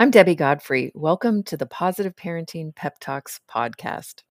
I'm Debbie Godfrey. Welcome to the Positive Parenting Pep Talks podcast.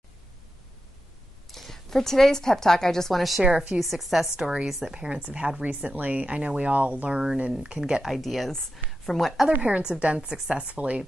For today's pep talk, I just want to share a few success stories that parents have had recently. I know we all learn and can get ideas from what other parents have done successfully.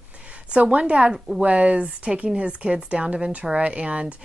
So, one dad was taking his kids down to Ventura and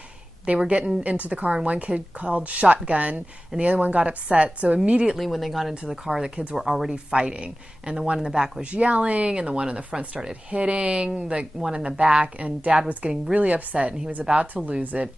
they were getting into the car and one kid called shotgun and the other one got upset. So immediately when they got into the car the kids were already fighting. And the one in the back was yelling and the one in the front started hitting the one in the back and dad was getting really upset and he was about to lose it.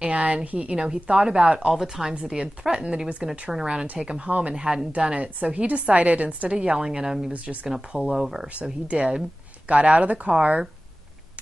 And he you know he thought about all the times that he had threatened that he was going to turn around and take him home and hadn't done it. So he decided instead of yelling at him he was just going to pull over. So he did got out of the car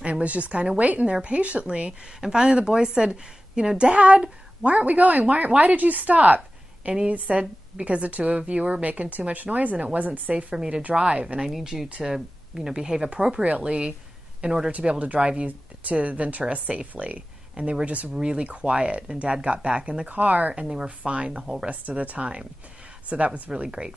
and was just kind of waiting there patiently. And finally, the boy said, You know, Dad, why aren't we going? Why, why did you stop? And he said, Because the two of you were making too much noise and it wasn't safe for me to drive. And I need you to, you know, behave appropriately in order to be able to drive you to Ventura safely. And they were just really quiet. And dad got back in the car and they were fine the whole rest of the time. So that was really great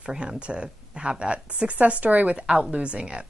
for him to have that success story without losing it.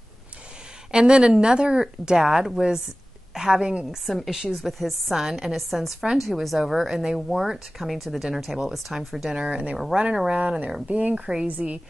And then another dad was having some issues with his son and his son's friend who was over, and they weren't coming to the dinner table. It was time for dinner, and they were running around and they were being crazy.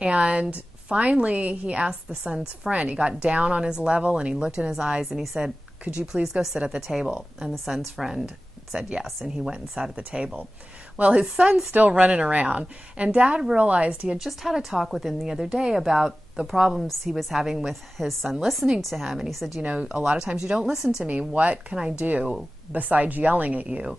And finally, he asked the son's friend, he got down on his level and he looked in his eyes and he said, Could you please go sit at the table? And the son's friend said yes, and he went and sat at the table. Well, his son's still running around, and dad realized he had just had a talk with him the other day about the problems he was having with his son listening to him. And he said, You know, a lot of times you don't listen to me. What can I do besides yelling at you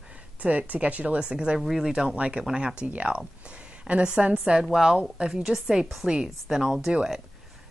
to, to get you to listen? Because I really don't like it when I have to yell. And the son said, Well, if you just say please, then I'll do it.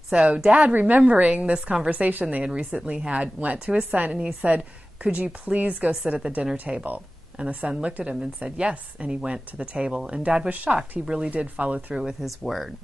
So, dad, remembering this conversation they had recently had, went to his son and he said, Could you please go sit at the dinner table? And the son looked at him and said, Yes. And he went to the table. And dad was shocked. He really did follow through with his word.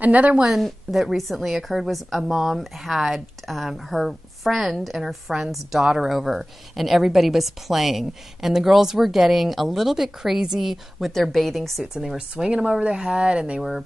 Another one that recently occurred was a mom had um, her friend and her friend's daughter over, and everybody was playing. And the girls were getting a little bit crazy with their bathing suits, and they were swinging them over their head, and they were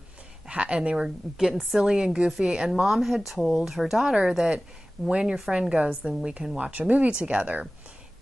and they were getting silly and goofy. And mom had told her daughter that when your friend goes, then we can watch a movie together.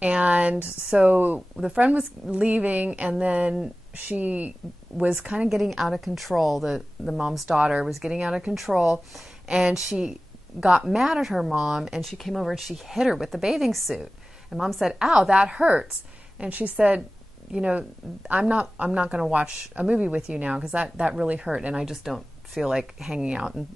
And so the friend was leaving, and then she was kind of getting out of control. The the mom's daughter was getting out of control, and she got mad at her mom, and she came over and she hit her with the bathing suit. And mom said, "Ow, that hurts." And she said, "You know, I'm not I'm not going to watch a movie with you now because that that really hurt, and I just don't feel like hanging out and,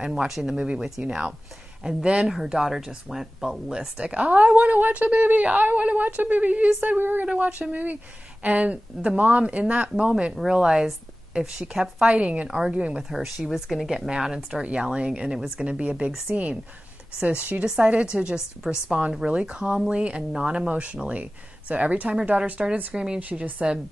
and watching the movie with you now." And then her daughter just went ballistic. I want to watch a movie. I want to watch a movie. You said we were going to watch a movie. And the mom, in that moment, realized if she kept fighting and arguing with her, she was going to get mad and start yelling, and it was going to be a big scene. So she decided to just respond really calmly and non emotionally. So every time her daughter started screaming, she just said,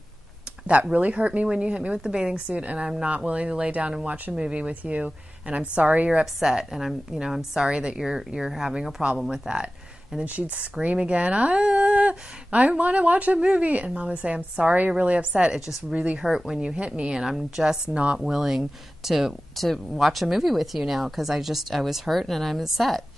That really hurt me when you hit me with the bathing suit, and I'm not willing to lay down and watch a movie with you and I'm sorry you're upset, and I'm, you know, I'm sorry that you're you're having a problem with that. And then she'd scream again, ah, I want to watch a movie. And mom would say, I'm sorry you're really upset. It just really hurt when you hit me, and I'm just not willing to to watch a movie with you now because I just I was hurt and I'm upset.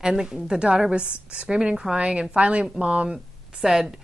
And the, the daughter was screaming and crying, and finally, mom said,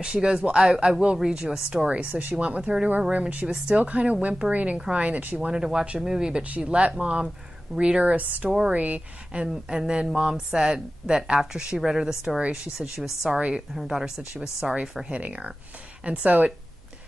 she goes, Well, I, I will read you a story. So she went with her to her room and she was still kind of whimpering and crying that she wanted to watch a movie, but she let mom read her a story. And, and then mom said that after she read her the story, she said she was sorry. Her daughter said she was sorry for hitting her. And so it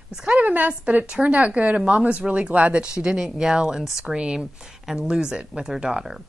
was kind of a mess, but it turned out good. And mom was really glad that she didn't yell and scream and lose it with her daughter.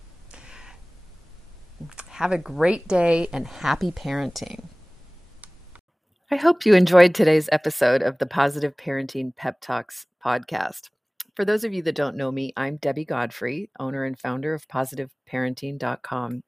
Have a great day and happy parenting. I hope you enjoyed today's episode of the Positive Parenting Pep Talks podcast. For those of you that don't know me, I'm Debbie Godfrey, owner and founder of positiveparenting.com.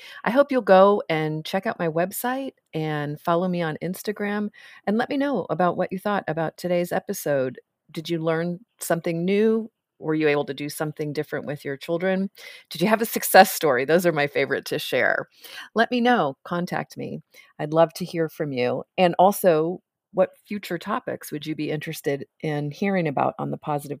I hope you'll go and check out my website and follow me on Instagram and let me know about what you thought about today's episode. Did you learn something new? Were you able to do something different with your children? Did you have a success story? Those are my favorite to share. Let me know. Contact me. I'd love to hear from you. And also, what future topics would you be interested in hearing about on the Positive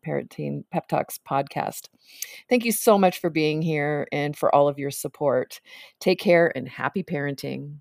Parenting Pep Talks podcast? Thank you so much for being here and for all of your support. Take care and happy parenting.